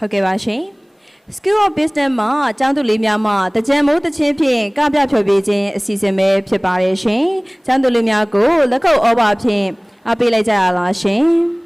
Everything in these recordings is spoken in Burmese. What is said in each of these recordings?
ဟုတ်ကဲ့ပါရှင်။ School of Business မှာအကျောင်းသူလေးများမှတကြံမိုးတခြင်းဖြင့်ကပြဖြောပြခြင်းအစီအစဉ်ပဲဖြစ်ပါတယ်ရှင်။ကျောင်းသူလေးများကိုလက်ကုပ်ဩဘာဖြင့်အပေးလိုက်ကြရလားရှင်။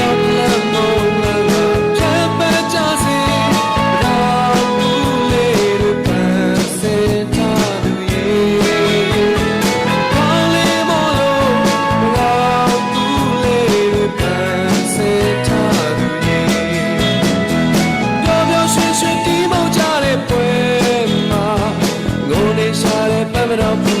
give it up.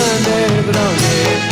Brownie, brownie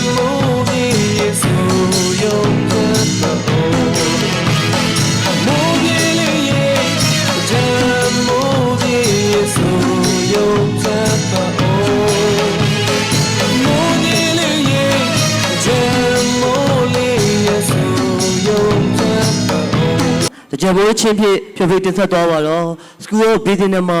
တကြံမိုးချင်းဖြင့်ဖြောဖြေတင်ဆက်သွားပါတော့ School of Business မှာ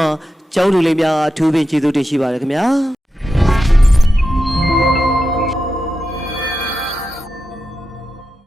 ကျောင်းသူလေးများအထူးပင်ကျေးဇူးတင်ရှိပါတယ်ခင်ဗျာ